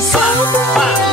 bisa bayangke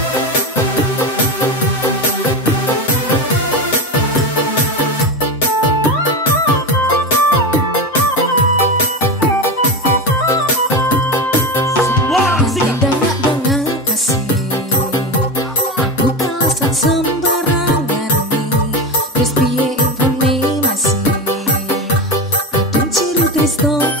ciri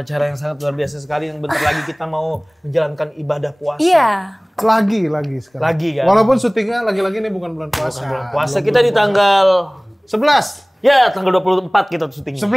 acara yang sangat luar biasa sekali yang bentar lagi kita mau menjalankan ibadah puasa. Iya. Lagi, lagi sekarang. Lagi, kan? Walaupun syutingnya lagi-lagi ini bukan bulan puasa. Bulan puasa kita di tanggal 11. ya tanggal 24 kita syuting. 11.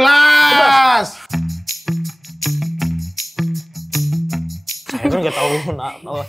Saya kan nggak tahu nah, oh.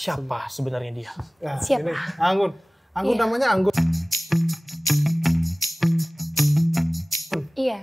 siapa sebenarnya dia. Ya, Siapa? ini Anggun. Anggun Iya. namanya Anggun.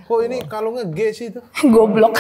Kok ini kalungnya G sih itu? Goblok.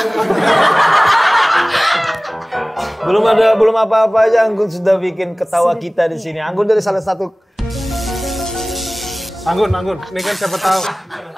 Belum ada belum apa-apa aja Anggun sudah bikin ketawa kita di sini. Anggun dari salah satu Anggun, Anggun. Ini kan siapa tahu,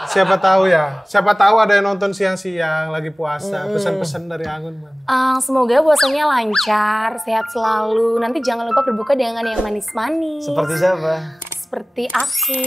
siapa tahu ya. Siapa tahu ada yang nonton siang-siang lagi puasa. Pesan-pesan dari Anggun. Eh, semoga puasanya lancar, sehat selalu. Nanti jangan lupa berbuka dengan yang manis-manis. seperti siapa? Seperti aku.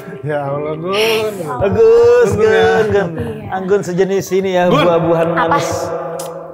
Ya Allah, Gun. Bagus, Anggun ya. Gun, Gun. Anggun sejenis ini ya, buah-buahan manis.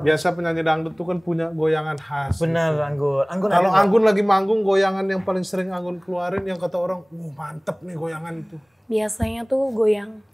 Biasa penyanyi dangdut tuh kan punya goyangan khas. Benar, Anggun. Anggun Kalau? Anggun lagi manggung, goyangan yang paling sering Anggun keluarin yang kata orang, wah mantep nih goyangan itu. Biasanya tuh goyang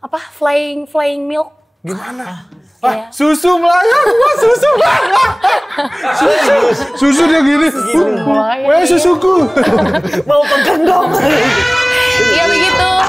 apa flying flying milk. Gimana? Iya. Ah, susu melayang, wah susu melayang. Susu, susu dia gini. Wah susuku. Mau. Iya begitu.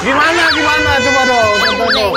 Gimana, gimana? Coba dong. contohnya.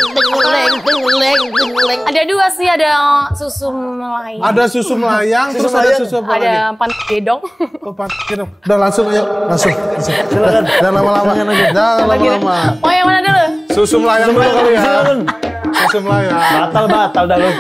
Ada dua sih, ada susu melayang. Ada susu melayang, terus ada melayang. susu apa lagi? Ada pantai gedong. Oh, Pak, gitu. Udah langsung ayo, langsung. langsung. Jangan lama-lama. Jangan lama-lama. Oh yang mana dulu? Susu melayang dulu kali ya. Susu melayang. Batal batal dah lu.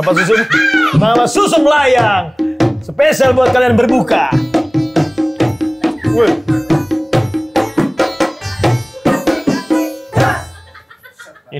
Apa susu? Nama susu melayang. Spesial buat kalian berbuka. Wih,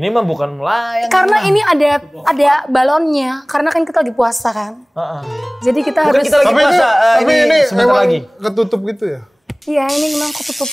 Ini mah bukan melayang. Karena ini ada ada balonnya. Karena kan kita lagi puasa kan. Heeh. Jadi kita Bukan harus. kita lagi tapi ini, puasa. eh, tapi ini, ini sebentar lagi. ketutup gitu ya? Iya ini memang ketutup.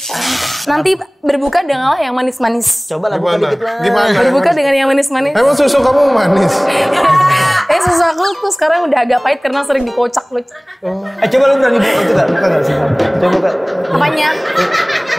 Nanti berbuka dengan yang manis-manis. Coba lah buka Gimana? dikit lah. Gimana? Berbuka dengan yang manis-manis. Emang susu kamu manis? Eh susu aku tuh sekarang udah agak pahit karena sering dikocak loh. Eh coba lu berani buka itu gak? Buka gak sih? Coba buka. Apanya?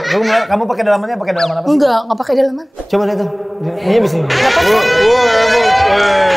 Kamu, kamu pakai dalamannya pakai dalaman apa sih? Enggak, enggak pakai dalaman. Coba lihat tuh. Ini bisa. Wah, wah, emang. Eh,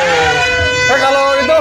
Eh, kalau itu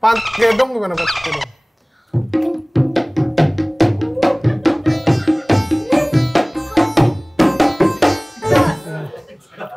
pan gedong gimana pan gedong?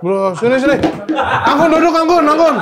Bro, sini sini. Anggun duduk, Anggun, Anggun.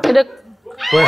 Duduk. Weh,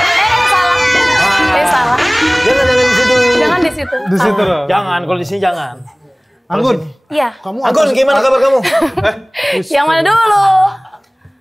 Eh salah. Jangan jangan di situ. Jangan di situ. di situ loh. Jangan kalau di sini jangan. Anggun, Iya. kamu atas, gimana kabar kamu? Yang mana dulu?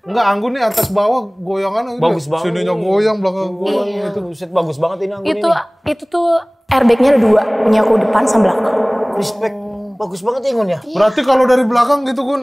enggak Anggun nih atas bawah goyangan Bagus banget. Sininya goyang, belakang goyang Iya. gitu. Buset bagus banget ini Anggun Itu ini. itu tuh airbagnya ada dua. Punya aku depan sama belakang. Respect. Bagus banget ya Anggun ya. Berarti kalau dari belakang gitu, Gun.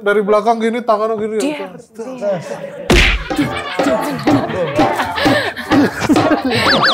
Dari belakang gini, tangannya gini. ya.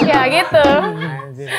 Ya gitu.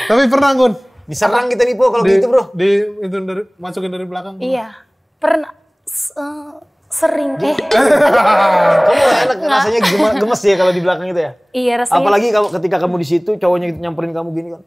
Tapi pernah, Gun? Diserang kita nih Po kalau di, gitu bro. Di itu dari masukin dari belakang. Iya. Pernah eh, sering eh Kamu enak rasanya gemes, gemes ya kalau di belakang itu ya. iya rasanya. Apalagi kalau ketika kamu di situ cowoknya nyamperin kamu gini kan.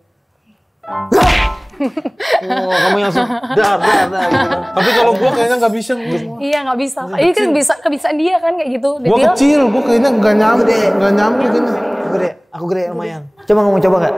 Oh, kamu yang langsung dar dar dar gitu. Tapi kalau gua kayaknya nggak bisa. Iya nggak bisa. Ini kan bisa kebiasaan dia kan kayak gitu. Gua Dia kecil, gua kayaknya nggak nyampe, nggak nyampe gini. Aku gede, aku gede lumayan. Coba ngomong coba nggak?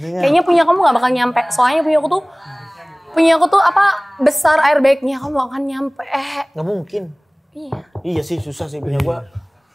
kayaknya punya kamu nggak bakal nyampe. Soalnya punya aku tuh punya aku tuh apa besar airbagnya kamu akan nyampe. Eh Nggak mungkin. iya. Iya sih susah sih punya gua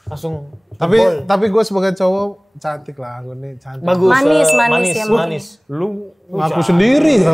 langsung Tapi jebol. tapi gua sebagai cowok cantik lah, gua nih cantik. bagus. Manis, eh, manis manis, ya, manis. Lu ngaku sendiri ya.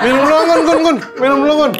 Minum dulu Gun, Gun, Gun. Minum dulu Gun.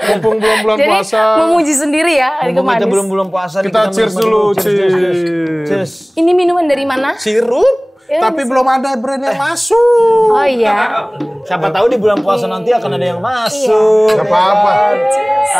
Mumpung belum bulan Jadi puasa. memuji sendiri ya hari Mumpung kita belum belum puasa nih, Kita cheers dulu, Cheers, cheers, cheers. cheers. Cheers. Ini minuman dari mana? Sirup. Ya, Tapi belum ada brand yang masuk. Oh iya. Siapa tahu di bulan puasa nanti akan ada yang masuk. Gak apa-apa.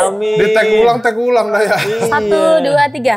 Amin. Di tag ulang, tag ulang dah ya. Satu, dua, tiga.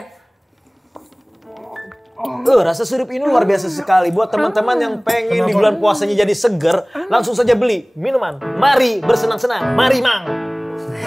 Eh, rasa sirup ini luar biasa sekali. Buat teman-teman yang pengen di bulan puasanya jadi seger, langsung saja beli minuman. Mari bersenang-senang. Mari mang.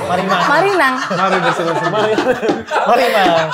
Mari mang. Mari nang. Mari bersama-sama. Mari, mari mang.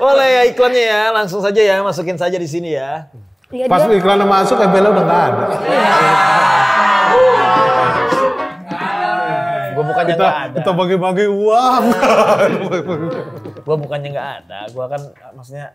Boleh ya iklannya ya, langsung saja ya, masukin saja di sini ya. Lihat Pas dia. iklannya masuk, Ebela udah nggak ada. Gue bukannya Kita, nggak ada. kita bagi-bagi uang. Gue bukannya nggak ada. Gue kan maksudnya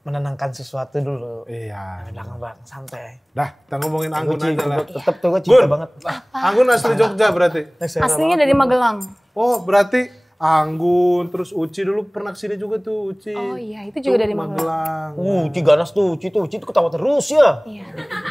menenangkan sesuatu dulu. iya. Belakang belakang santai. Dah, kita ngomongin Anggun aja lah. Tetap tuh gue cinta Gun. banget. Anggun asli Jogja berarti? Aslinya dari Magelang. Oh, berarti Anggun, terus Uci dulu pernah ke sini juga tuh, Uci. Oh iya, itu juga dari Magelang. Magelang. Uh, Uci ganas tuh, Uci tuh, Uci tuh ketawa terus ya. Iya.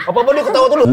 Apa-apa dia ketawa terus.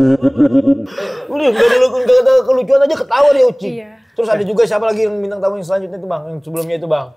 Udah, gak ada gak ada kelucuan aja ketawa dia Uci. Iya. Terus ada juga siapa lagi yang bintang tamu yang selanjutnya itu bang, yang sebelumnya itu bang.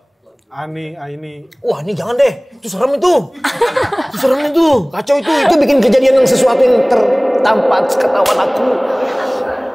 Ani, Aini. Wah ini jangan deh, itu serem itu. itu serem itu, kacau itu. Itu bikin kejadian yang sesuatu yang tertampak ketahuan aku.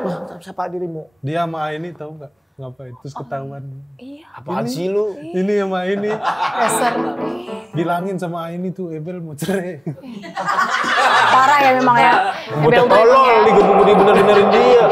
Wah, siapa dirimu? Dia sama Aini tahu nggak? Ngapain? Terus ketahuan. Iya. Apaan sih lu? Ini sama Aini. Dasar. Bilangin sama Aini tuh, Ebel mau cerai. Parah ya memang ya. Udah Ebel emang tolol, ya. nih gue bener-benerin dia.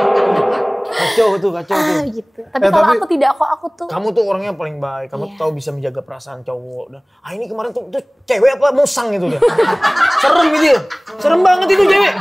Kacau tuh, kacau tuh. Ah, gitu. Tapi Eh, kalau tapi- aku tidak kok aku tuh Kamu tuh orangnya paling baik. Kamu Iya. tuh tahu bisa menjaga perasaan cowok. Dan, ah ini kemarin tuh, tuh cewek apa musang itu dia. Serem gitu ya. Serem banget itu cewek.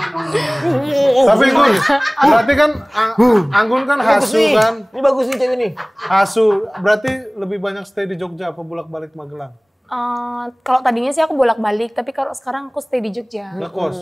Tapi Gun, berarti kan Ang- Anggun kan hasu nih. kan? Ini bagus nih cewek nih. Hasu, berarti lebih banyak stay di Jogja apa bolak-balik Magelang? eh, kalau tadinya sih aku bolak-balik, tapi kalau sekarang aku stay di Jogja. Ngekos.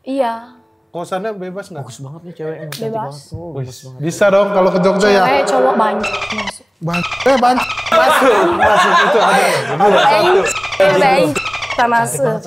Iya. Kosannya bebas nggak? Bagus banget nih cewek. Cantik Bebas. banget. Oh, bagus banget. Bisa dong kalau ke Jogja ya. Cewek cowok banyak masuk. Ban eh ban masuk masuk itu ada. Baik, baik, bisa masuk.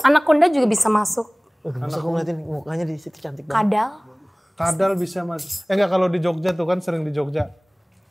Anak konda juga bisa masuk. Masa aku ngeliatin mukanya di situ cantik banget. Kadal. Kadal bisa masuk. Eh enggak kalau di Jogja tuh kan sering di Jogja.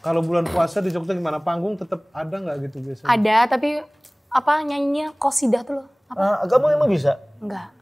Kalau bulan puasa di Jogja gimana? Panggung tetap ada nggak gitu biasanya? Ada, tapi apa nyanyinya kosidah tuh loh. Apa? Ah, kamu emang bisa? Enggak.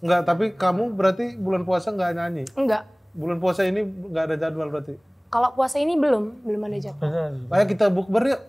Enggak, tapi kamu berarti bulan puasa nggak nyanyi. Enggak. Bulan puasa ini nggak ada jadwal berarti. Kalau puasa ini belum, belum ada jadwal. Ayo kita bukber yuk.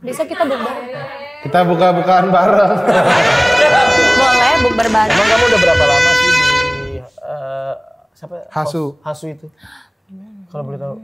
Biasa kita bukber. Kita buka-bukaan bareng. Boleh bukber bareng. Emang kamu udah berapa lama sih di eh, siapa? Hasu. Hasu itu. Kalau boleh tahu.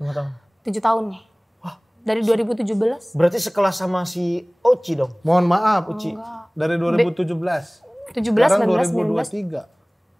Lima tahun. Tujuh tahun nih. Dari 2017. Berarti sekelas sama si Oci dong. Mohon maaf, Uci. Dari 2017. 17, Sekarang 19, 19, 2023.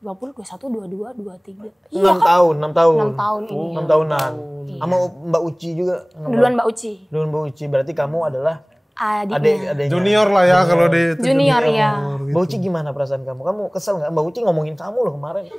20, 21, 22, 23. Iya Enam kan? tahun, enam tahun. 6 tahun ini. Enam tahunan. Sama Mbak Uci juga. Duluan Mbak Uci. Duluan Mbak Uci. Berarti kamu adalah Adiknya. adik adiknya. Junior lah ya kalau di Junior ya. Mbak Uci gimana perasaan kamu? Kamu kesel nggak? Mbak Uci ngomongin kamu loh kemarin.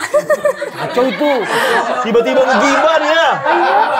Kacau itu. Tiba-tiba ngegibah dia.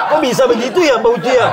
Kok bisa begitu ya Mbak Uci ya?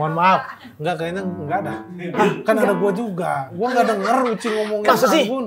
Mohon maaf. Enggak kayaknya enggak ada. Hah, kan ada gua juga. Gua enggak denger Uci ngomongin Masa sih? Anggun.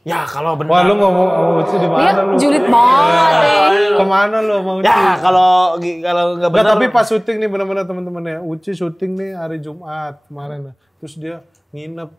Ya kalau benar. Wah, lu ngomong sama Uci di mana lu? julid banget eh. Ke mana lu sama Uci? Ya kalau kalau nggak Enggak, benar. tapi pas syuting nih benar-benar teman-teman ya. Uci syuting nih hari Jumat kemarin. Terus dia nginep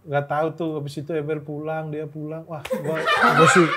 nggak tahu tuh habis itu Eber pulang dia pulang wah gua, gua sih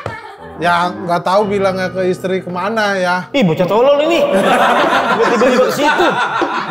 ya nggak tahu bilangnya ke istri ke mana ya Ih bocah tolol ini. Tiba-tiba ke situ.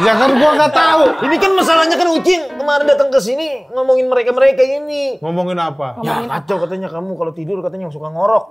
ya kan gua nggak tahu Ini kan masalahnya kan Uci kemarin datang ke sini ngomongin mereka-mereka ini. ngomongin apa Ya kacau katanya kamu kalau tidur katanya suka ngorok.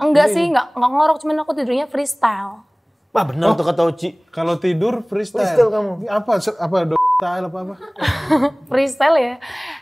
Enggak sih, enggak, enggak ngorok. Cuman aku tidurnya freestyle. Wah benar tuh kata Uci. kalau tidur freestyle, Freestyle kamu. Ini apa apa dok style apa apa Freestyle ya.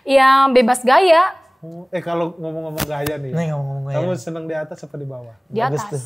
Ya bebas gaya. Oh, eh kalau ngomong-ngomong gaya nih Nih ngomong-ngomong ya. kamu seneng di atas apa di bawah Di Bagus atas. tuh.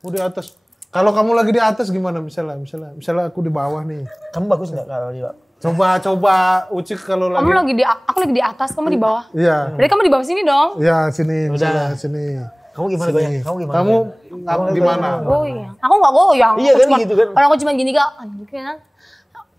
oh di atas kalau kamu lagi di atas gimana misalnya misalnya misalnya aku di bawah nih Kamu bagus nggak kalau dia? coba coba Uci kalau lagi Kamu lagi di, aku lagi di atas, kamu di bawah. iya Berarti kamu di bawah sini dong. Iya sini, misalnya sini. Kamu gimana Sini. goyang? Kamu gimana? Kamu goyang? ngap- gimana? Goyang. Aku nggak goyang. Iya kan gitu kan. Kalau aku cuma gini gak, gitu kan.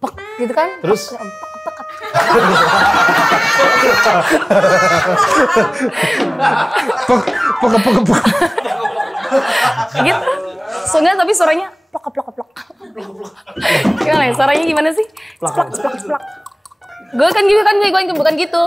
Pek, gitu kan. Terus? Pek, pek, pek. Pek, pek, pek, pek. gitu. Soalnya tapi suaranya plok plok plok. Gimana ya? Suaranya gimana sih? Ceplak ceplak ceplak. Gue kan gitu kan gue gue bukan gitu.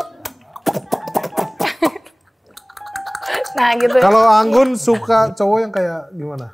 Nah gitu. Kalau Anggun suka cowok yang kayak gimana?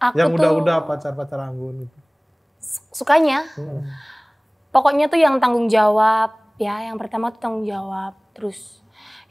Aku yang udah-udah pacar-pacar Anggun gitu. sukanya. Pokoknya tuh yang tanggung jawab. Ya, yang pertama tuh tanggung jawab. Terus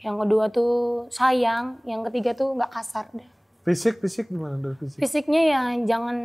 yang kedua tuh sayang. Yang ketiga tuh nggak kasar deh. Fisik, fisik gimana dari fisik? Fisiknya ya jangan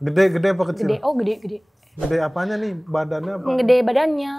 Gede, gede apa kecil? gede. Oh gede gede. Gede apanya nih? Badannya apa? Gede badannya.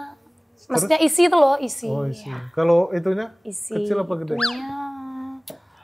Maksudnya isi tuh loh isi. Oh isi. Kalau itunya isi kecil apa gede? itunya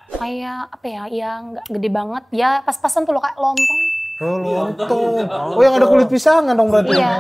kayak apa ya yang nggak gede banget ya pas-pasan tuh loh kayak lontong Oh lontong. Oh yang ada kulit pisangan dong berarti. Iya.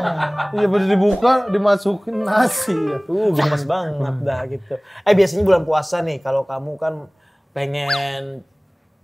Iya baru dibuka, dimasukin nasi ya. Uh, gemes banget dah gitu. Eh biasanya bulan puasa nih, kalau kamu kan pengen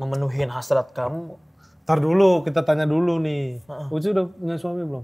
memenuhi hasrat kamu, Ntar dulu, kita tanya dulu nih. Uci udah punya suami belum?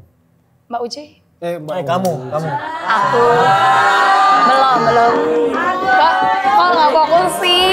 mbak Uci Eh, Mbak eh kamu, kamu. aku belum belum kok kok nggak fokus sih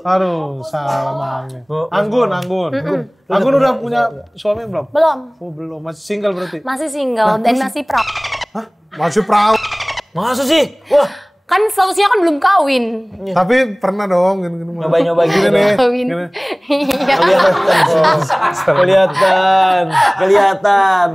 Aduh, salah mangnya. Anggun, Anggun. Anggun udah punya suami belum? belum Oh, belum. Masih single berarti? masih single dan masih pro Hah? Masih perahu. Masa sih? Wah, kan statusnya kan belum kawin Tapi pernah dong gini-gini. mah. nyobain-nyobain Gini gitu. nih. kawin Gini. iya Kelihatan, kelihatan, kelihatan.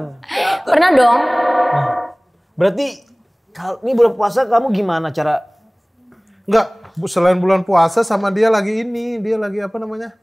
pernah dong Berarti kalau ini bulan puasa kamu gimana cara? Enggak, selain bulan puasa sama dia lagi ini, dia lagi apa namanya?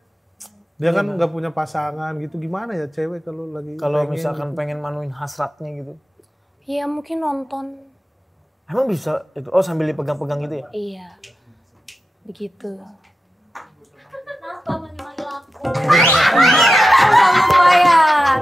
Dia kan nggak punya pasangan gitu. Gimana ya cewek kalau lagi Kalau misalkan gitu? pengen manuin hasratnya gitu. Iya mungkin nonton. Emang bisa itu? Oh sambil dipegang-pegang gitu ya? Iya. Begitu. Kenapa manggil aku? Lumayan.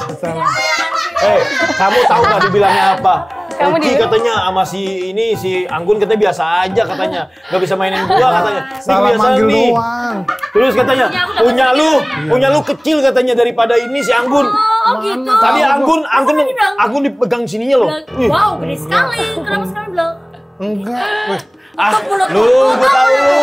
Eh, kamu tahu gak dibilangnya apa? Kamu Uci dibilang- katanya sama si ini si Anggun katanya biasa aja katanya, nggak bisa mainin gua katanya. Ini Salah kebiasaan manggil nih. doang. Terus katanya punya lu, punya lu kecil katanya daripada ini si Anggun. Oh gitu. Tadi Anggun, Anggun, Anggun dipegang sininya loh. Wow, gede sekali. Kenapa sekarang bilang? Enggak. Weh, Ah, mulut, lu gue tahu lu.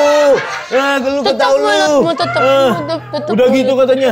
Nah, lu gue tahu lu. mulutmu, tutup Eh, mulut, tutup Udah gitu katanya.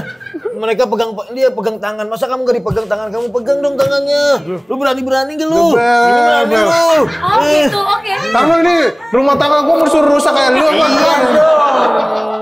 Mereka pegang dia pegang tangan. Masa kamu gak dipegang tangan? Kamu pegang dong tangannya. Lu berani-berani gak lu? Ini berani lu. Oh gitu, oke. Tahu ini rumah tangga gua mau suruh rusak kayak lu apa?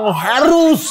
Oh, harus.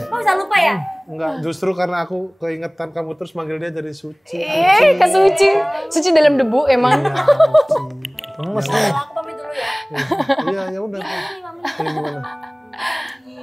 Kok bisa lupa ya? Enggak, justru karena aku keingetan kamu terus manggil dia jadi suci. Eh, ke suci. Suci dalam debu emang. Lemes Kalau aku pamit dulu ya. Iya, ya udah. Gimana?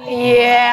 Iya.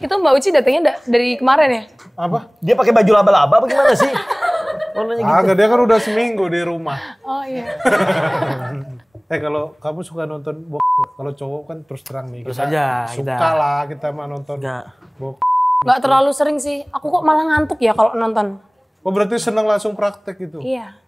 Itu Mbak Uci datangnya da- dari kemarin ya? Apa? Dia pakai baju laba-laba apa gimana sih? Warnanya gitu. Agak dia kan udah seminggu di rumah. Oh iya. Eh kalau kamu suka nonton bok, kalau cowok kan terus terang nih. Terus kita aja, Suka kita. lah kita mah nonton Enggak. bok. Nggak terlalu sering sih. Aku kok malah ngantuk ya kalau nonton. Oh berarti senang langsung praktek gitu. Iya.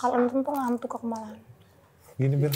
Kalau nonton tuh ngantuk aku malah. Gini Bel,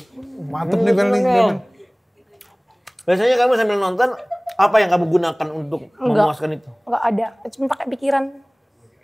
mantep nih Bel nih. Bel. Biasanya kamu sambil nonton apa yang kamu gunakan untuk memuaskan itu? Nggak ada. Cuma pakai pikiran.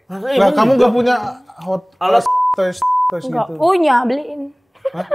Emang kamu gitu? nggak punya hot Alas. tes tes Nggak gitu? punya, beliin. Hah?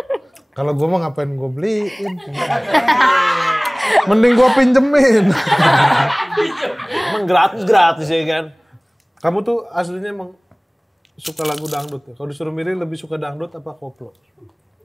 Kalau gua mah ngapain gua beliin? Mending gua pinjemin. Emang gratis-gratis ya kan? Kamu tuh aslinya emang suka lagu dangdut ya? Kalau disuruh milih lebih suka dangdut apa koplo?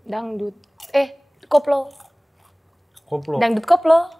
Dangdut. Eh, koplo. Koplo. Dangdut koplo.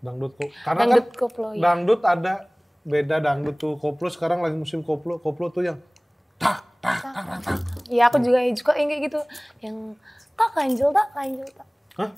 Dangdut kok. Karena Dangdut kan koplo, ya. dangdut ada beda dangdut tuh koplo sekarang lagi musim koplo. Koplo tuh yang Iya, aku juga juga yang kayak gitu. Yang tak ganjel, tak ganjel, tak. Hah?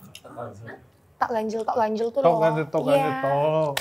Tak ganjel, tak ganjel tuh loh. kan tok kan Iya. tok.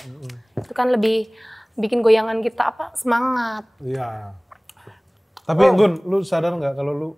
Itu kan lebih bikin goyangan kita apa semangat. Iya. Tapi Gun, lu sadar nggak kalau lu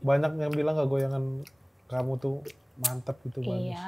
banyak yang bilang nggak goyangan kamu tuh mantap gitu bagus. Iya.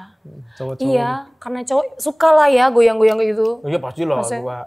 Cowok-cowok. Iya, karena cowok suka lah ya goyang-goyang gitu. Iya pasti loh Maksudnya- gua.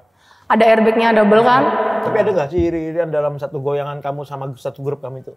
Ada airbagnya double kan? Tapi ada gak sih iri-irian dalam satu goyangan kamu sama satu grup kamu itu?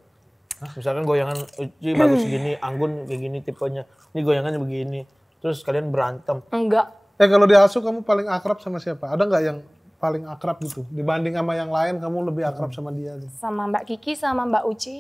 Misalkan goyangan Uci bagus gini, Anggun kayak gini tipenya. Ini goyangannya begini. Terus kalian berantem. Enggak. Eh kalau di Asu kamu paling akrab sama siapa? Ada nggak yang paling akrab gitu? Dibanding sama yang lain kamu lebih akrab sama dia. gitu? Sama Mbak Kiki sama Mbak Uci.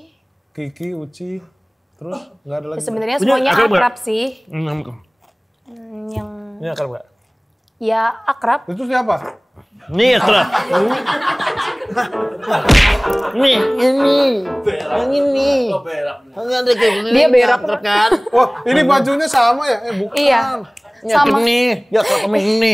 Kiki, Uci, terus nggak ada Ya, lagi. sebenarnya Punya semuanya akrab nggak? akrab sih. Hmm, Hmm, yang Ini akrab gak? ya akrab. Itu siapa? Nih akrab. Nih, ini. Yang ini. Enggak ada kayak gini. Dia berak. Kan? Wah, ini bajunya sama ya? Eh bukan. Iya. Ini Sama. nih. Dia akrab sama ini.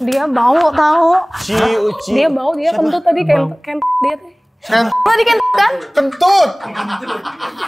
Dia bau tahu. Si Uci. Dia bau, dia kentut tadi kentut, kentut dia tadi. Kent- Tadi kentut kan? kentut.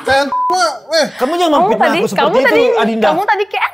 Kent mah, eh Kamu jangan Kamu memfitnah tadi, aku kamu seperti itu, tadi, Adinda. kamu tadi kayak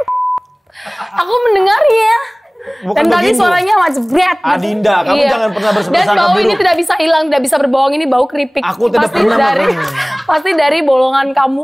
Aku mendengarnya. Bukan Dan tadi suaranya berat. Adinda, kamu jangan pernah Dan bersangka bau ini tidak bisa hilang, tidak bisa berbohong. Ini bau keripik. Aku tidak pasti pernah dari, pasti dari bolongan kamu.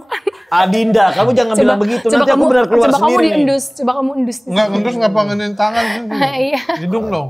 Adinda, kamu jangan bilang begitu. coba Nanti kamu, aku benar keluar coba kamu sendiri. nih. diendus, coba kamu endus. nggak ngendus ngapa ngenin tangan? Iya. Hidung dong.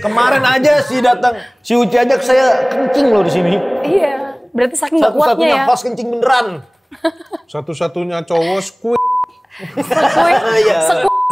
Kemarin aja si datang, si Uci ajak saya kencing loh di sini. Iya. Berarti saking gak kuatnya Satu-satunya ya. host kencing beneran. Satu-satunya cowok squid. Sekut, Iya.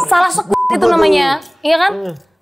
Salah sekut itu namanya. Iya kan?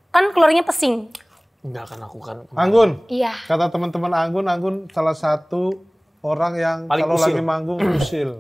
Kan keluarnya pesing. Enggak kan aku kan. Anggun, Iya. kata teman-teman Anggun, Anggun salah satu orang yang Paling kalau usil. lagi manggung usil.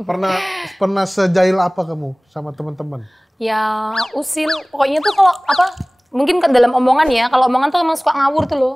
pernah pernah sejail apa kamu sama teman-teman? Ya usil. Pokoknya tuh kalau apa? Mungkin ke dalam omongan ya. Kalau omongan tuh emang suka ngawur tuh loh.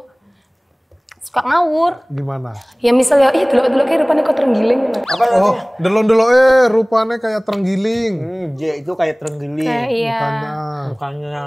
Suka ngawur. Gimana? Ya misalnya, ih dulu dulu kayak rupanya kok terenggiling. Apa Oh, delon-delon eh rupanya kayak terenggiling. Hmm, J itu kayak terenggiling. Kayak iya. Mukanya. Mukanya.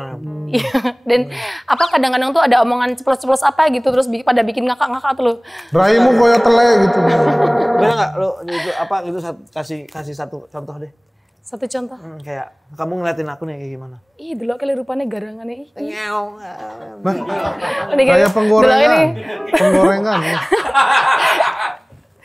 Iya. Dan apa kadang-kadang tuh ada omongan ceplos-ceplos apa gitu terus bi- pada bikin ngakak-ngakak tuh loh. Raimu koyo tele gitu. Bisa nggak lo itu apa itu sat- kasih kasih satu contoh deh. Satu contoh. Hmm, kayak kamu ngeliatin aku nih kayak gimana? Ih, dulu kali rupanya garangannya. Ih, Ngeong. Ini kayak penggorengan. ini Penggorengan. ya.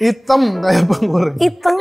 Hitam kayak penggoreng. hitam.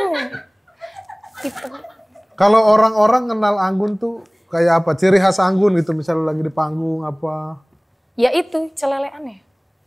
Hitam. Kalau orang-orang kenal Anggun tuh kayak apa? Ciri khas Anggun gitu, misalnya lagi di panggung apa? Ya itu celelean ya.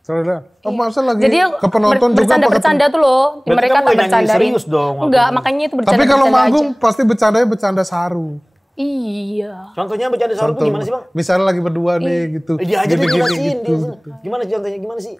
Soalnya, oh, masa lagi Jadi ke penonton ber- juga apa ke bercanda-bercanda tuh loh. Berarti mereka tak bercandain. serius dong Enggak, itu. makanya itu bercanda Tapi kalau bercanda manggung aja. pasti bercandanya bercanda saru. Iya. Contohnya bercanda soal itu gimana sih bang? Misalnya lagi berdua nih gitu. Eh, dia aja jelasin. gitu. dia. Gimana contohnya gimana sih?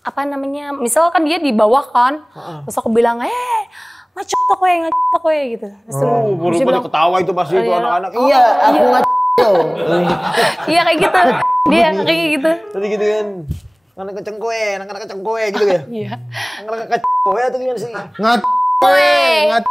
Apa namanya? Misal kan dia di bawah kan. Terus aku bilang, "Eh, ngacok tak kowe, ngacok tak kowe," gitu. Terus Oh, baru ketawa itu pasti itu iya. anak-anak. Oh, Iya, aku iya. Iya kayak gitu. Dia kayak gitu. Tadi gitu kan. Anak keceng kue, anak-anak keceng kue gitu ya. Iya. Anak-anak keceng kue atau gimana sih? Ngat Kowe. ngat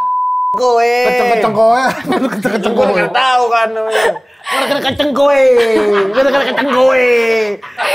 Kue. keceng-keceng kowe. Keceng-keceng Gue kowe. nggak tahu kan namanya. Anak-anak keceng kue. Keceng kue.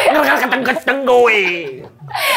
Keceng keceng kue.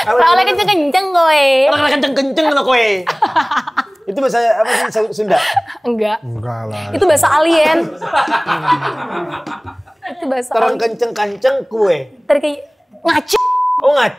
Soalnya kenceng-kenceng kowe. Anak-anak kenceng kenceng anak kue. Itu bahasa apa sih Sunda? Enggak. Enggak lah. Itu bahasa alien. itu bahasa Orang alien. kenceng kenceng kue. Tadi kayak ngacok. Oh nggak?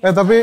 Eh tapi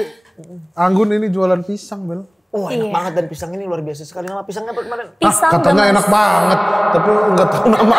Anggun ini jualan pisang, Bel. Oh enak Iya. banget dan pisang ini luar biasa sekali. Nama pisangnya apa kemarin? Pisang Katanya gemes. enak banget, tapi enggak tahu nama.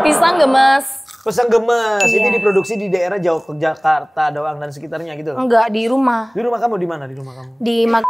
Pisang gemes. Pisang gemes. Ini Iya. diproduksi di daerah Jawa Jakarta doang dan sekitarnya gitu. Enggak di rumah. Di rumah kamu di mana? Di rumah kamu? Di Mag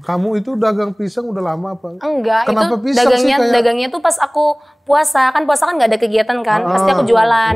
Kamu itu dagang pisang udah lama apa? Enggak, Kenapa itu pisang dagangnya sih kayak- dagangnya tuh pas aku puasa kan puasa kan nggak ada kegiatan kan, pasti aku jualan.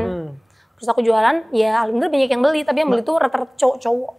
Terus aku jualan, ya alhamdulillah banyak yang beli, tapi yang beli tuh rata-rata cowok-cowok.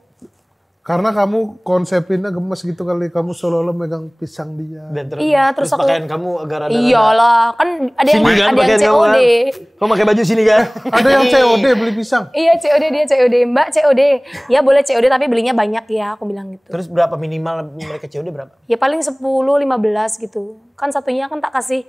Karena kamu konsepinnya gemes gitu kali, kamu seolah-olah megang pisang dia. Dan ter- Iya, terus aku- pakaian kamu agak rada Iyalah, kan ada yang Sini kan ada yang pakaian kamu COD. kan? Kamu pakai baju sini kan? Ada yang COD beli pisang. Iya COD dia COD, Mbak COD. Ya boleh COD tapi belinya banyak ya, aku bilang gitu. Terus berapa minimal mereka COD berapa? Ya paling 10 15 gitu. Kan satunya kan tak kasih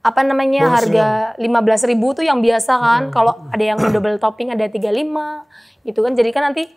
apa namanya harga 15.000 ribu tuh yang biasa kan. Kalau ada yang double topping ada 35 gitu kan. Jadi kan nanti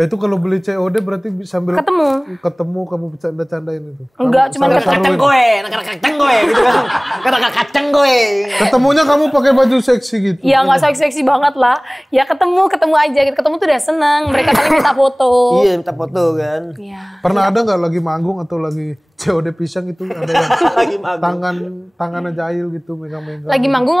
Eh, itu kalau beli COD berarti bi- sambil ketemu. ketemu kamu bercanda-candain itu. Enggak, sambil kata- Kacang gue, anak-anak kacang gue gitu kan. Anak-anak kacang gue. Ketemunya kamu pakai baju seksi gitu. Ya nggak seksi-seksi banget lah. Ya ketemu, ketemu aja gitu. Ketemu tuh udah seneng. Mereka paling minta foto. Iya, minta foto kan. Iya. Pernah ada nggak lagi manggung atau lagi COD pisang itu ada yang Lagi tangan tangannya jahil gitu megang-megang. Lagi manggung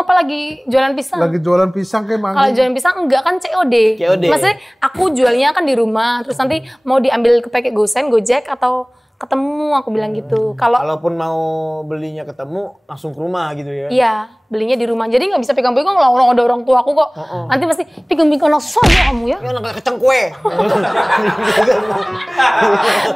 apa lagi jualan pisang? Lagi jualan pisang kayak Kalau manggung. jualan pisang enggak kan COD. COD. Maksudnya aku jualnya kan di rumah, terus nanti mau diambil ke pakai GoSend, Gojek atau ketemu aku bilang gitu. Kalau Kalaupun mau belinya ketemu, langsung ke rumah gitu ya. iya, belinya di rumah. Jadi nggak bisa pegang-pegang lah orang ada orang tua aku kok. Nanti pasti pegang-pegang saja kamu ya. Ini anak kacang kue.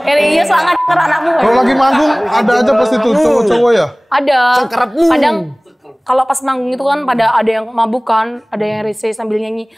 Ya iya sangat ke anakmu. Kalau lagi manggung ada aja pasti tuh cowok-cowok ya. Ada. Cengkerapmu. Kadang kalau pas manggung itu kan pada ada yang mabuk kan, ada yang rese sambil nyanyi.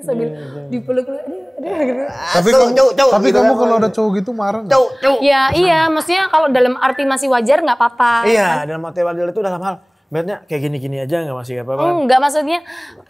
Sambil dipeluk aduh, aduh, gitu. Tapi Cowok, kamu, cowok, cowok tapi gitu kamu kan. kalau ada cowok gitu marah nggak? Cuk, cuk. Ya iya, maksudnya kalau dalam arti masih wajar nggak apa-apa. Iya, dalam hati wadil itu dalam hal Betnya kayak gini-gini aja nggak masih apa-apa. kan? Enggak maksudnya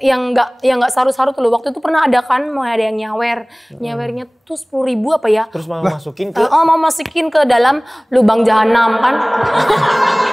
yang enggak yang enggak saru-saru tuh loh. Waktu itu pernah ada kan mau ada yang nyawer. Nyawernya tuh sepuluh ribu apa ya? Terus mau masukin ke Oh mau masukin ke dalam lubang jahanam kan?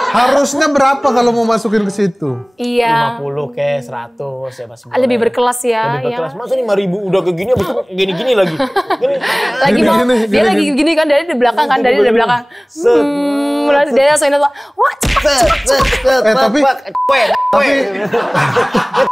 Harusnya berapa kalau mau masukin ke situ? iya. 50 ke 100 ya masih boleh. Lebih berkelas ya. Lebih ya. berkelas. Masa 5 ribu udah ke gini gini-gini lagi. Gini. Lagi Gini, mau gini, dia gini, lagi gini kan dari di belakang kan dari di belakang. Hmm, dia langsung nonton, wah cepat set, set, Eh, tapi- bak, kue, kue.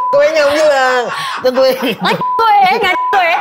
Kuenya bilang, itu kue, ngaco gue, ngaco gue.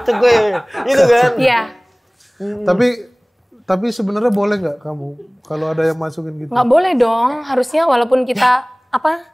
itu kue. Gitu kan. Iya. Tapi tapi sebenarnya boleh nggak kamu kalau ada yang masukin gitu? nggak boleh dong harusnya walaupun kita apa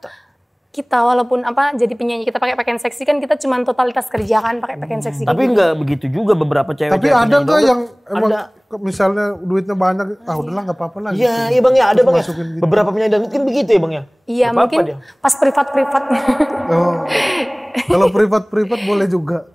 kita walaupun apa jadi penyanyi kita pakai pakaian seksi kan kita cuma totalitas kerja kan pakai pakaian seksi Tapi gitu. enggak begitu juga beberapa cewek. Tapi ada nggak yang emang Ada. misalnya duitnya banyak, ah udahlah nggak apa-apa lah. Iya, gitu. iya bang ya, ada bang ya. Gitu. Beberapa penyanyi dangdut kan begitu ya bang ya. iya Nggak mungkin dia. pas privat privatnya Oh. Kalau privat-privat boleh juga.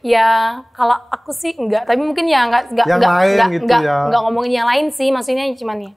ya kalau aku sih enggak tapi mungkin ya enggak enggak Yang enggak lain enggak, gitu enggak, ya. enggak ngomongin yang lain sih maksudnya cuman ya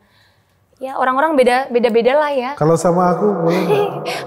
ya orang-orang beda beda beda lah ya Kalau sama aku boleh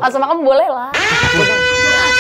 kalau sama kamu boleh lah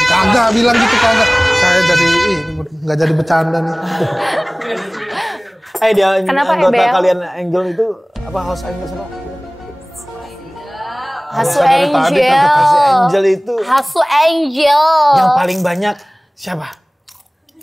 Kagak bilang gitu kagak. Saya jadi ih nggak jadi bercanda nih. Eh dia Kenapa anggota Ebel? kalian Angel itu apa house Angel sama? Hasu Angel. House Angel itu Hasu Angel. yang paling banyak siapa?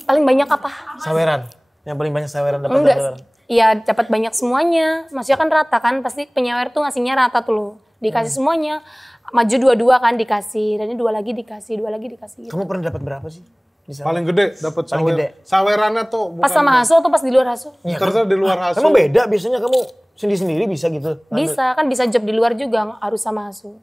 paling banyak apa? Saweran. Yang paling banyak saweran dapat Enggak. saweran. Iya dapat banyak semuanya. Maksudnya kan rata kan. Pasti penyawer tuh ngasihnya rata tuh loh. Dikasih semuanya. Maju dua-dua kan dikasih. Dan ini dua lagi dikasih. Dua lagi dikasih. Gitu. Kamu pernah dapat berapa sih? Di sana? Paling gede dapat Paling sawer. gede. Sawerannya tuh bukan Pas sama Hasu atau pas di luar Hasu? Iya kan? ternyata di luar hasil. Emang beda biasanya kamu sendiri-sendiri bisa gitu? Bisa kan bisa job di luar juga harus sama Hasu.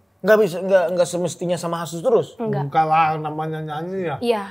Enggak bisa, enggak enggak semestinya sama Hasus terus. Enggak. Bukan lah namanya nyanyi ya. Iya.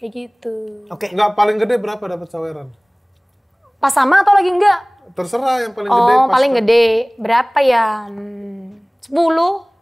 Kayak gitu. Oke. Enggak paling gede berapa dapat saweran? Pas sama atau lagi enggak? Terserah yang paling gede. Oh paling gede. Berapa ya? Hmm, 10,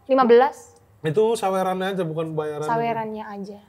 15 Itu sawerannya aja bukan bayaran. sawerannya aja.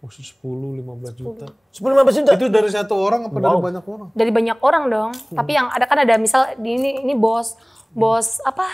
Oh, 10 15 juta. 10 15 juta. Itu dari satu orang apa dari banyak orang? Dari banyak orang dong. Tapi yang ada kan ada misal di ini ini bos bos apa?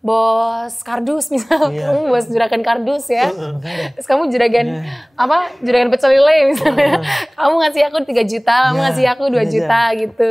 Bos kardus misal kamu bos juragan kardus ya. Terus kamu juragan apa? Juragan pecel lele misalnya. kamu ngasih aku 3 juta, kamu ngasih aku 2 juta gitu.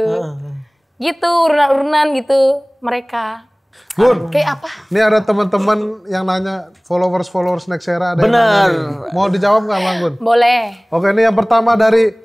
Gitu urunan-urunan gitu mereka. Gun, Kayak apa? ini ada teman-teman yang nanya followers-followers Nexera ada yang Benar. nanya nih. Mau dijawab nggak Bang Gun? Boleh. Oke, ini yang pertama dari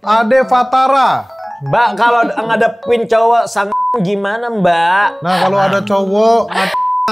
Ade Fatara. Mbak, kalau ngadepin cowok sang gimana, Mbak? Nah, kalau ada cowok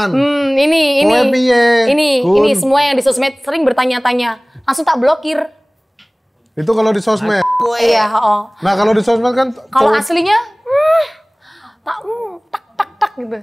Hmm, ini ini. Ini Kun? ini semua yang di sosmed sering bertanya-tanya. Langsung tak blokir. itu kalau di sosmed. Iya, oh. Nah, kalau di sosmed kan Kalau aslinya, hmm, tak, hmm, tak, tak, tak gitu.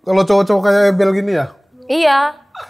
kalau cowok-cowok kayak Ebel gini ya. Iya,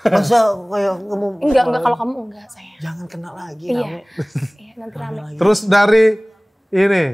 Masa kayak kamu enggak, enggak kalau kamu enggak saya. jangan kena lagi Iya, rame. iya nanti rame. Terus dari ini.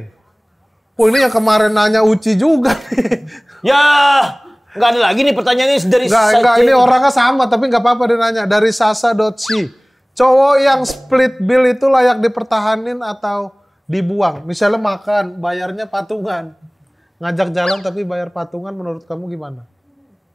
Oh, ini yang kemarin nanya Uci juga nih. Ya, nggak ada lagi nih pertanyaannya dari Enggak, enggak, ini orangnya sama tapi nggak apa-apa dia nanya. Dari Sasa.si. Cowok yang split bill itu layak dipertahanin atau dibuang? Misalnya makan, bayarnya patungan. Ngajak jalan tapi bayar patungan menurut kamu gimana?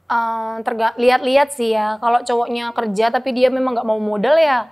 Eh, terga- lihat-lihat sih ya, kalau cowoknya kerja tapi dia memang nggak mau modal ya,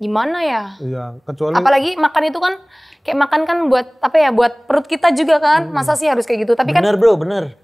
gimana ya? Iya, kecuali Apalagi makan itu kan kayak makan kan buat apa ya, buat perut kita juga kan, masa sih harus kayak gitu? Tapi kan Bener bro, bener.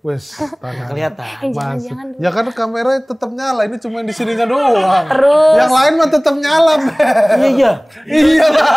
Wes. Kelihatan. eh. Ya kan kamera tetap nyala, ini cuma di sininya doang. Terus Yang lain mah tetap nyala. Iya, iya. Iya lah.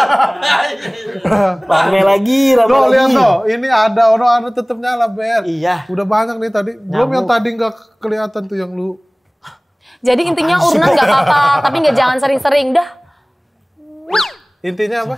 Rame lagi, rame Tuh lagi. lihat tuh, ini ada, ono ada tetap nyala, Ber. Iya. Udah banyak nih tadi. Belum yang tadi nggak kelihatan tuh yang lu. jadi intinya urunan nggak apa-apa, tapi nggak jangan sering-sering dah. Intinya apa?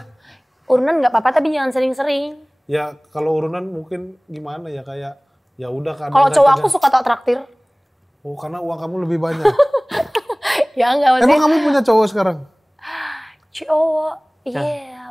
Urunan nggak apa-apa tapi jangan sering-sering. Ya kalau urunan mungkin gimana ya kayak ya udah kadang Kalau cowok aku suka tak traktir. Oh karena uang kamu lebih banyak. Ya enggak Emang maksudnya. kamu punya cowok sekarang? Cowok, iya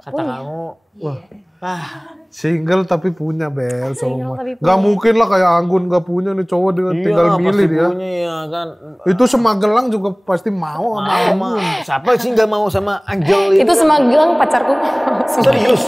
Kata punya. kamu, wah, ah, Single tapi punya Bel tapi Gak punya. mungkin lah kayak Anggun gak punya nih cowok dia iya, tinggal milih dia. punya ya kan. Itu semagelang juga pasti mau sama sama, siapa sih nggak mau sama Angel itu? Itu semagelang pacarku. Serius?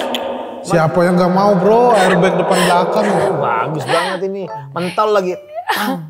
Siapa yang gak mau bro? Airbag depan belakang. Bagus banget ini, mentol lagi.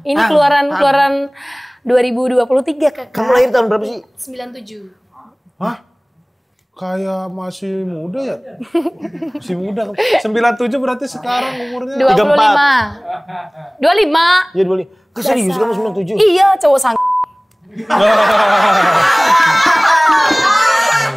Ini keluaran keluaran 2023 kakak. Kamu lahir tahun berapa sih? 97. Hah? Kayak masih muda ya? Masih muda. 97 berarti sekarang umurnya. 25. 25. Iya dulu. Keserius kamu 97? Iya, cowok sang.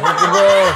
Itu deh,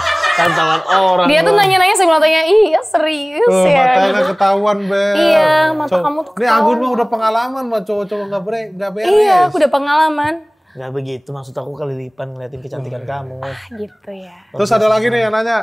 tantangan orang. Dia tuh nanya-nanya sebelum tanya, iya serius Tuh, ya. matanya ketahuan Bel. Iya, mata Cowok- kamu tuh Ini Anggun mah udah pengalaman mah cowok-cowok gak, bre, gak beres. Iya, aku udah pengalaman. Gak begitu, maksud aku kelilipan ngeliatin kecantikan kamu. Gitu ya. Terus ada lagi nih yang nanya.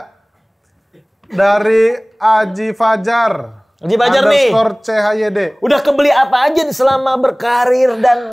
Dari Aji Fajar. Aji Fajar nih. Underscore CHYD. Udah kebeli apa aja selama berkarir dan...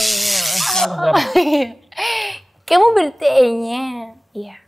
Kamu bertanya. Iya.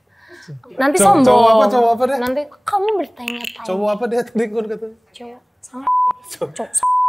Nanti Cowok- sombong. cowok apa, cowok apa deh? Nanti kamu bertanya-tanya. Cowok apa dia tadi Gun katanya? Cowok sang.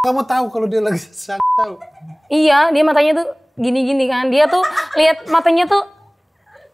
Kamu tahu kalau dia lagi sang tahu. Iya, dia matanya tuh gini-gini kan. Dia tuh lihat matanya tuh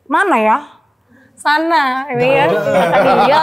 mana ya? Sana, ya. Iya.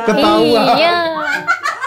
Ketahuan. Iya.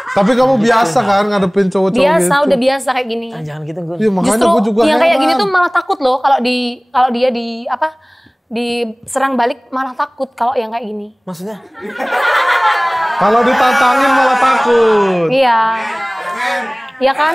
Tapi kamu biasa kan ngadepin cowok-cowok Biasa, gitu. udah biasa kayak gini. Ah, jangan gitu, Gun. Iya makanya Justru gue juga yang kayak gini tuh malah takut loh kalau di kalau dia di apa diserang balik malah takut kalau yang kayak gini. Maksudnya? Kalau ditantangin malah takut. Iya. Iya kan?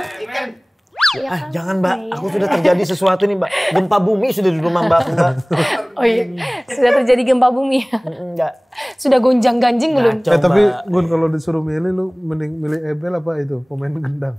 Iya Ah, kan? jangan mbak, aku sudah terjadi sesuatu nih mbak. Gempa bumi sudah di rumah mbak. mbak. Oh iya. Sudah terjadi gempa bumi. Enggak. Sudah gonjang ganjing belum? Coba. Eh tapi Gun kalau disuruh milih lu mending milih Ebel apa itu pemain gendang?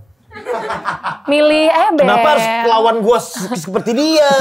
Milih Ebel. Kenapa harus lawan gua se- seperti dia?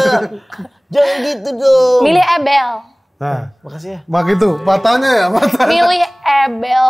Jangan gitu dong. Milih Ebel. Nah, Makasih ya. mak itu matanya ya mata. Milih Ebel.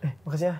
Eh, makasih ya.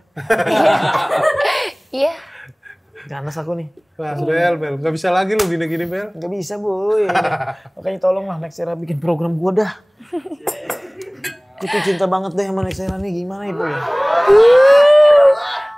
Iya. Ganas aku nih. Nah, Bel, Bel, nggak bisa lagi lu gini-gini Bel. Gak bisa boy. Makanya tolong lah Next Era bikin program gua dah. Itu cinta banget deh sama Next Era nih. Gimana ya boy?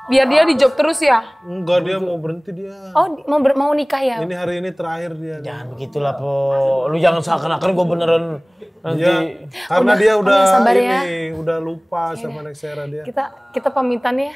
Biar dia di job terus ya. Enggak dia mau berhenti dia. Oh, di- mau ber- mau nikah ya? Ini hari ini terakhir dia. Jangan begitulah po. Lu jangan seakan-akan gua beneran nanti. Iya, karena dia udah udah sabar ini, ya. udah lupa sama Nexera dia. Kita kita pamitan ya.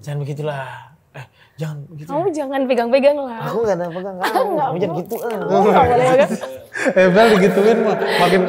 Jangan begitulah. Eh, jangan begitu. Kamu jangan pegang-pegang lah. Aku gak ada pegang kamu. Kamu jangan gitu. eh. Kamu nggak boleh pegang. Eh Bel digituin mah makin.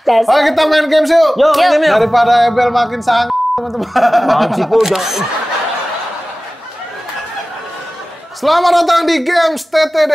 Das. Oke kita main games yuk. Yo, Yuk. ya. Daripada Ebel makin sang teman-teman. Po? Jangan. Selamat datang di games TTD.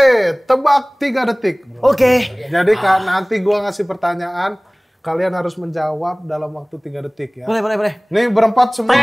Tebak 3 detik. Oke. Jadi kan nanti gua ngasih pertanyaan, kalian harus menjawab dalam waktu 3 detik ya. Boleh, boleh, boleh. Nih berempat semua.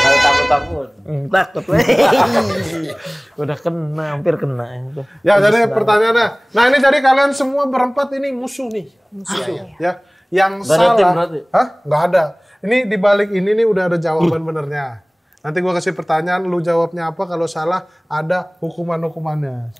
Kalau takut-takut. Hmm, takut. Udah kena, hampir kena. Ya jadi pertanyaannya. Nah ini jadi kalian semua berempat ini musuh nih. Musuh. Ya. Yang ada salah. tim berarti? Hah? Nggak ada. Ini di balik ini nih udah ada jawaban benernya. Nanti gua kasih pertanyaan, lu jawabnya apa? Kalau salah ada hukuman-hukumannya.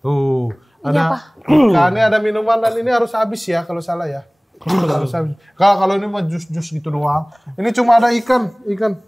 Tuh. Ada ikannya, ada minuman dan ini harus habis ya kalau salah ya. harus habis. Kalau kalau ini mah jus-jus gitu doang. Ini cuma ada ikan, ikan.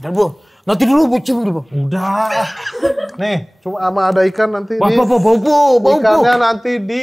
Dan bu, nanti dulu bu cium dulu bu. Udah. Nih, cuma sama ada ikan nanti di- bau, bau, bau, bau, bau, bau. Ikannya nanti di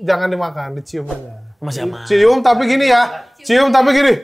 jangan dimakan, dicium aja. Masih aman. Cium tapi gini ya. Cium tapi gini.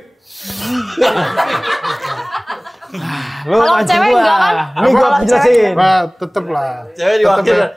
Lu Kalau cewek gua. enggak kan? Ini gua jelasin. Nah, tetep lah. Cewek Tetep diwakil. ya.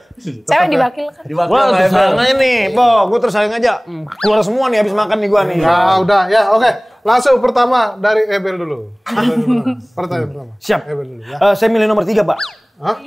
Cewek diwakilkan. Diwakil Wah, sama terus Ebel. aja nih, Bo. Gua terus aja aja. Hmm, Keluar semua nih habis makan nih gua nih. Nah, udah ya, oke. Langsung pertama dari Ebel dulu. Ebel dulu. Pertanyaan pertama. Siap. Ebel dulu ya. Eh, saya milih nomor tiga, Pak. Hah?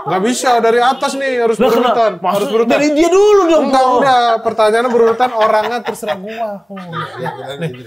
Gak bisa dari atas nih, harus kena- berurutan. Harus Maksud- berurutan. Dari dia dulu dong, Enggak udah, pertanyaannya berurutan orangnya terserah gua. Oh, ya.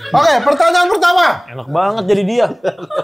Oke, pertanyaan pertama. Enak banget jadi dia.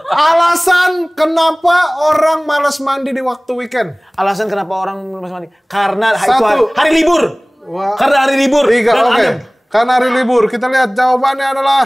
Alasan kenapa orang malas mandi di waktu weekend? Alasan kenapa orang masuk mandi? Karena Satu. hari, hari libur. Wah. Karena hari libur. Tiga, oke. adem. Karena hari libur. Kita lihat jawabannya adalah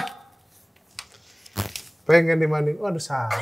pengen dimandi. Waduh salah.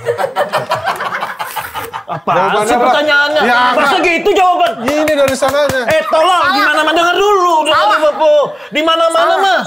Apa sih apa? pertanyaannya? Ya, Masa apa? gitu jawaban? Ini dari sananya. Eh tolong, di mana mana dengar dulu, dengar dulu Bapak. Di mana mana mah.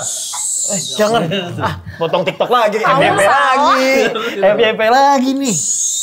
Eh jangan, ah potong TikTok lagi, FYP lagi, FYP lagi nih.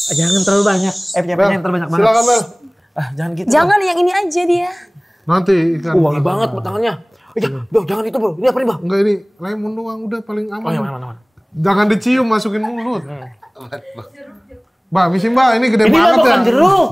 Ah, Jangan terlalu banyak, FYP-nya yang terlalu banyak banget. Silakan Bel. Ah jangan gitu. Jangan yang ini aja dia. Nanti ikan. Wangi banget tangannya. Eh, bro, jangan itu bro. Ini apa nih bang? Enggak ini lemon doang udah paling aman. Oh yang mana mana. Jangan dicium masukin mulut. Mbak, misi mbak, ini gede Ini banget ya. bukan jeruk.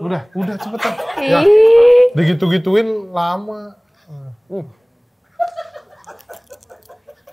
Udah, udah cepetan. Ya, digitu-gituin lama. Hmm.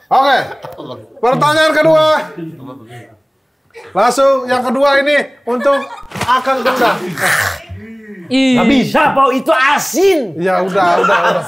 Oke, pertanyaan kedua. Langsung yang kedua ini untuk Akang Gendang. Gak bisa, Pau. Itu asin. Ya udah, udah, udah.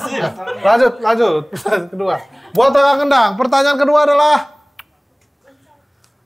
Lanjut, lanjut. Kedua. Buat Akang Gendang, pertanyaan kedua adalah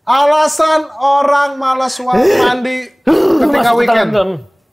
alasan orang malas mandi ketika weekend.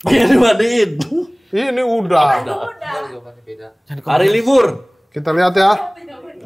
Iya dimandiin. Ini udah. Hari libur. Kita lihat ya.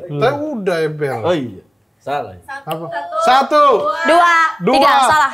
Tapi udah Ebel. Oh iya. Salah. ya. Apa? Satu, Dua, Dua. tiga, salah.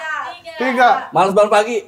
tiga. Males bangun pagi.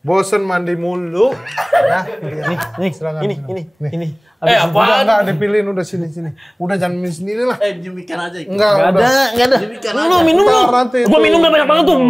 Bosen mandi mulu. Ya, Nih, nih, Silakan, ini, silakan. ini, Nih. ini. Eh Udah apaan? enggak dipilihin udah sini sini. Udah jangan minum sendiri lah. Eh jemikan aja. ikut. Enggak, Gak ada, gak ada. Demikian Lu aja. minum lu. Gua minum udah banyak banget tuh.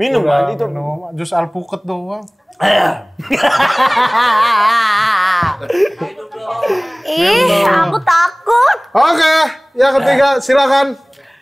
Minum Udah, kan itu. minum. Jus alpukat doang. Ih, aku takut. Oke, yang ketiga silakan.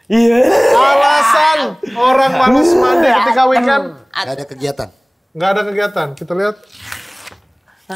Iya. Alasan orang malas mandi ketika weekend Gak ada kegiatan. nggak ada kegiatan. Kita lihat.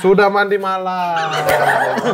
Sudah mandi malam.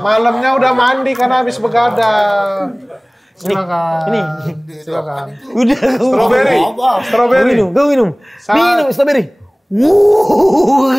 Malamnya udah mandi karena habis begadang. Silakan. Ini. Silakan. Udah, Strawberry. Strawberry. minum, kau minum. Minum strawberry. Wuh.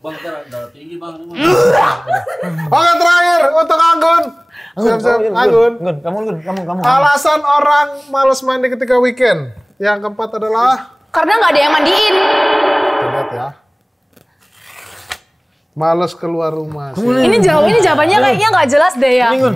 Bang, tinggi bang. Oke terakhir untuk Anggun. Siap-siap Anggun. Anggun, kamu, Anggun, kamu, kamu. Alasan orang males mandi ketika weekend. Yang keempat adalah karena nggak ada yang mandiin. Benar ya. Males keluar rumah. Sih. Ini jawab ini jawabannya kayaknya nggak jelas deh ya. Ini ningun,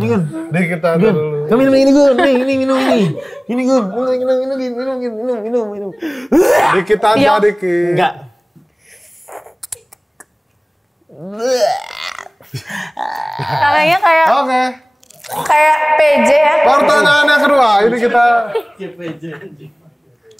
ini ini. Deh kita dulu. Kamu minum ini gun, nih ini minum ini, ini gun, minum minum minum minum minum minum minum. Kita aja dikit. Enggak. Kayaknya kayak. Oke. Okay. Kayak PJ ya. Pertanyaan yang kedua, ini kita. PJ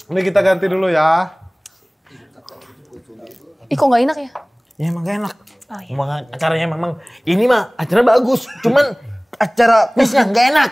ini kita ganti dulu ya. Ih kok nggak enak ya? Ya emang gak enak. Oh, iya. Emang acaranya memang ini mah acara bagus, cuman acara kuisnya nggak enak.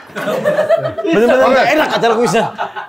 Bener-bener nggak enak acara kuisnya.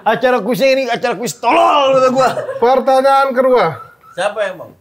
Acara kuisnya ini acara kuis tolol kata gua. Pertanyaan kedua. Siapa yang bang?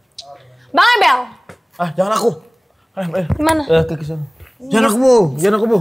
Bang Ebel, Ah, jangan aku. Gimana? Eh, ke sana. Jangan aku, Bu. Jangan aku, Bu.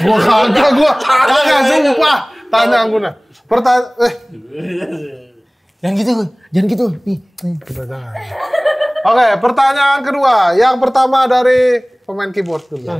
Gua kagak gua. Kagak sumpah. Tanya Angguna. Pertanyaan eh Jangan gitu. Jangan gitu. Nih. nih. Udah, jangan. Oke, pertanyaan kedua. Yang pertama dari pemain keyboard dulu.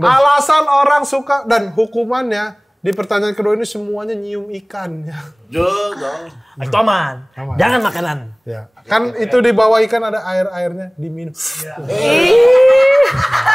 Alasan orang suka dan hukumannya di pertanyaan kedua ini semuanya nyium ikan ya. Jo, dong. Itu aman. Aman. Jangan makanan. Ya, kan itu di bawah ikan ada air-airnya diminum.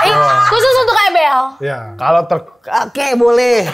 Ih, khusus untuk Ebel. Ya. Kalau ter... Oke, boleh.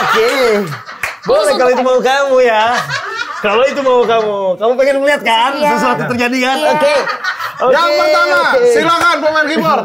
Oke. Boleh kalau itu mau kamu ya. Kalau itu mau kamu. Kamu pengen melihat kan Iya. sesuatu terjadi kan? Iya. Oke. Oke, Yang pertama, oke. silakan pemain keyboard.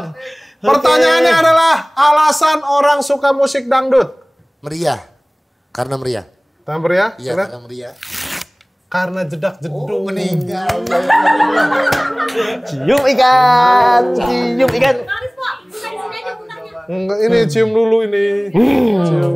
Pertanyaannya adalah alasan orang suka musik dangdut. Meriah. Karena meriah. Tampar ya? Iya, karena meriah. Karena jedak jedung. Meninggal. Cium ikan. Cium ikan. Kalis kok, bukan di sini aja putarnya. Enggak, ini cium dulu ini. Cium.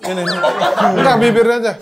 Ini. Enggak bibirnya aja.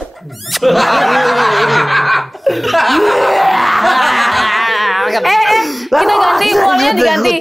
Eh, eh, kita ganti, bolanya diganti.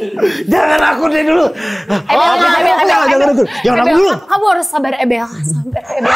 Jangan aku deh dulu. Ebel, Oh, Ebel, Ebel, jangan, aku. Jangan aku dulu. kamu- Kamu harus sabar Ebel, sabar Ebel.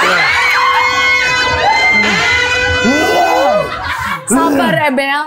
Sabar Ebel,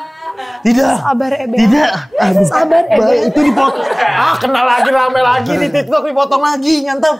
Tidak. sabar Ebel. Tidak. Aduh. Sabar Bah, Ebel. itu dipotong. Ah, kenal lagi rame lagi di TikTok dipotong lagi, nyantap.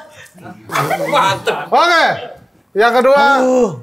Oke. Yang kedua,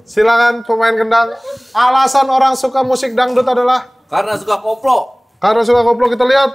silakan pemain kendang. Alasan orang suka musik dangdut adalah Karena suka koplo. karena suka koplo kita lihat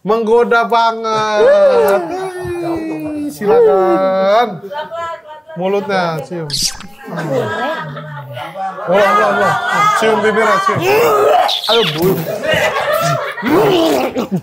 menggoda banget. Silakan. Mulutnya cium. Boleh. Boleh, boleh, boleh. Cium bibirnya, cium. Ayo, bulu.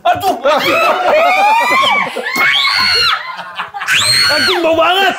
Aduh. Anjing bau banget.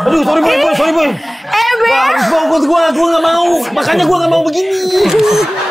Aduh, sorry boy, boy, sorry boy. Eh, Bel. Wah, gue, gue, gue gak mau. Makanya gue gak mau begini.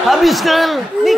Habis kan. Nih,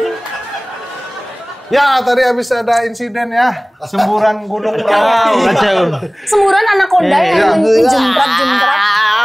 Ya, tadi habis ada insiden ya. Semburan gunung berapi. Kacau. semburan anaconda Iya. yang menjemprat-jemprat.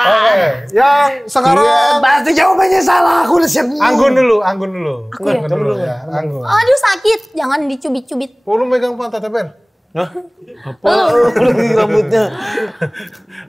Oke, yang sekarang Pasti jawabannya salah. Aku udah siap. Anggun dulu, Anggun dulu. Aku ya? Anggun dulu ya, Anggun. Aduh sakit, jangan dicubit-cubit. Oh, lu megang pantat Ben? Apa? Lagi rambutnya.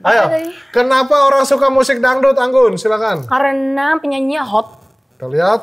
Ayo, kenapa orang suka musik dangdut, Anggun? Silakan. Karena penyanyinya hot. Kita lihat.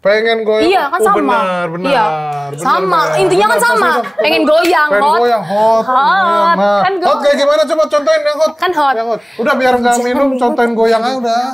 Pengen goyang. Iya kan Oh, sama. Benar, benar. Iya. benar, sama. benar. Intinya kan sama. pasti Pengen goyang, Pengen hot. goyang, hot. Hot. Nah, Kan hot goyang. kayak gimana? Coba contohin yang hot. Kan hot. Yang hot. Udah biar nggak minum, contohin goyang aja udah.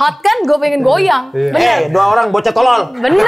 Hot kan gue pengen goyang. Iya. Bener. Eh, dua orang bocah tolol. Bener.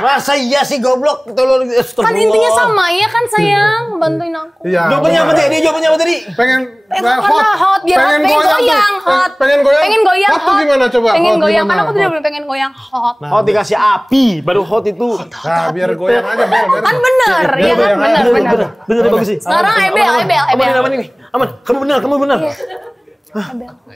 Masa iya sih goblok tolol. Kan intinya sama ya kan sayang. Bantuin aku. Iya. Jawabannya apa tadi? Dia jawabannya apa tadi? Pengen Eh, nah, karena hot, biar hot, pengen tuh. goyang, Peng- hot. Pengen goyang. Pengen goyang, Hot tuh gimana coba? Pengen Hot goyang, karena aku tidak Hot. boleh pengen goyang hot. Oh dikasih api, baru hot itu. Nah, biar goyang aja, biar, biar. Kan bener, Biar ya kan goyang bener, bener. Bener bagus sih. Sekarang Ebel, Ebel, Aman, Ebel. aman ini. Aman. Kamu benar, kamu benar.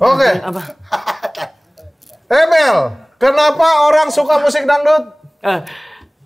Oke. Emel, kenapa orang suka musik dangdut? Eh,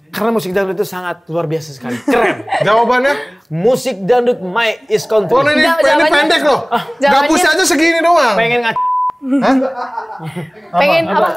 Karena musik dangdut itu sangat luar biasa sekali. Keren. Jawabannya? musik dangdut my is country. Oh ini, ini jawabannya- pendek loh. jawabannya- Gabus aja segini doang. Pengen ngac... Pengen apa?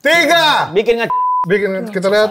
Tiga. Bikin ngac... Bikin kita lihat.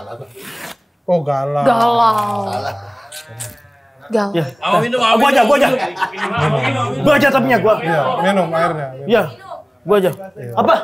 Oh galau. Galau. Galau. Ya. Mau minum, Ah, mau gua aja, gua aja. Gua aja tapnya gua. Iya, minum airnya. Ya. Gua aja. Apa?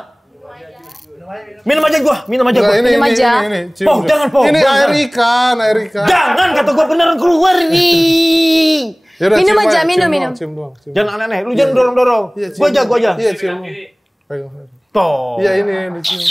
Minum aja gua, minum aja gua. ini, Minum ini, aja. ini, ini, Poh, jangan, Poh, Ini air ikan, air ikan. Jangan kata gua beneran keluar nih. Yaudah, Minum aja, minum, minum. doang, Cium doang, cium. Jangan aneh-aneh, lu jangan dorong-dorong. Iya, Gua aja, gua aja. Iya, cium. Toh. Iya, ini, ini cium.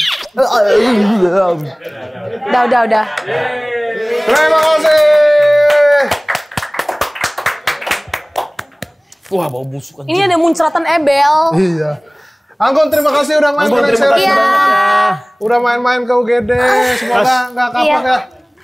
Udah, udah, udah. Terima kasih. Wah, bau busuk kan. Ini ada muncratan ebel. Iya. Anggun terima kasih udah main Anggun, terima kasih banyak. Udah main-main ke UGD. Semoga nggak kapak Iya. ya.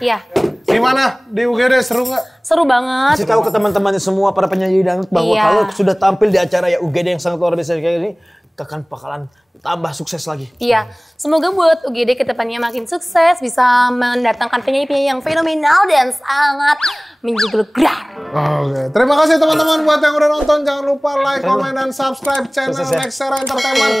Iya. Gimana di UGD seru nggak? Seru banget. Kasih tahu ke teman-temannya semua para penyanyi dangdut bahwa Iya. kalau sudah tampil di acara ya UGD yang sangat luar biasa kayak ini, akan bakalan tambah sukses lagi. Iya, semoga buat UGD ke depannya makin sukses, bisa mendatangkan penyanyi-penyanyi yang fenomenal dan sangat menjeglegrar. Oke, terima kasih teman-teman buat yang udah nonton. Jangan lupa like, comment, dan subscribe channel ya. Nexera Entertainment.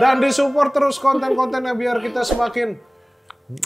Dan disupport terus konten-kontennya biar kita semakin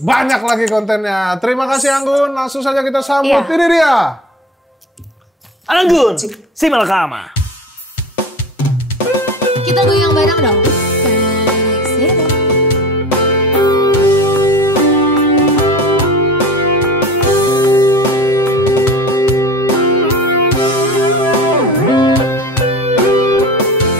banyak lagi kontennya. Terima kasih Anggun, langsung saja kita sambut. Iya. Ini dia. Anggun, si Malakama. Kita goyang bareng dong.